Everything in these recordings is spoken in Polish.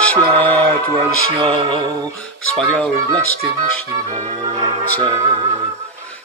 światła lśnią wspaniałym blaskiem śniące.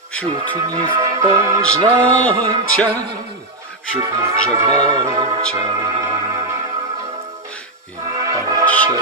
Wśród nich poznałem Cię, wśród nich żegnałem Cię. I patrzę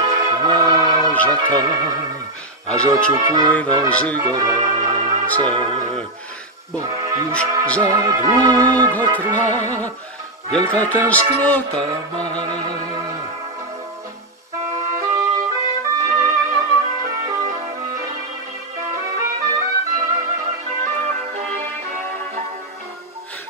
morza toń, a z oczu płyną łzy gorące, bo już za długo trwa wielka tęsknota ma.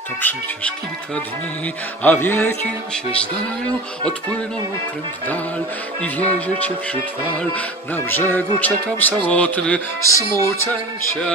To przecież kilka dni, a wiekiem się zdają, odpłynął okręt dal i wiezie cię wśród fal. Na brzegu czekam samotny, smucę się.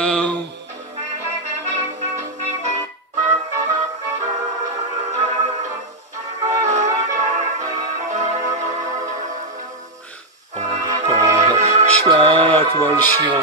Światła lśnią,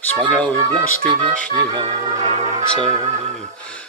wspaniałym blaskiem jaśniejące.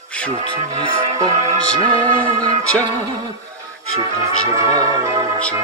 Wśród nich poznałem Cię, wśród nich żegnałem Cię.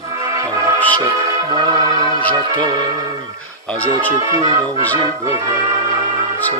I patrzę morza toń, a z oczu płyną łzy gorące.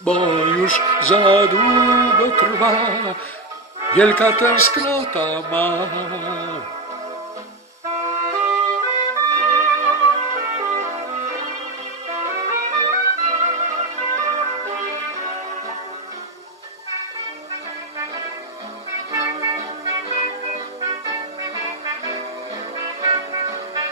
Bo już za długo trwa, wielka tęsknota ma.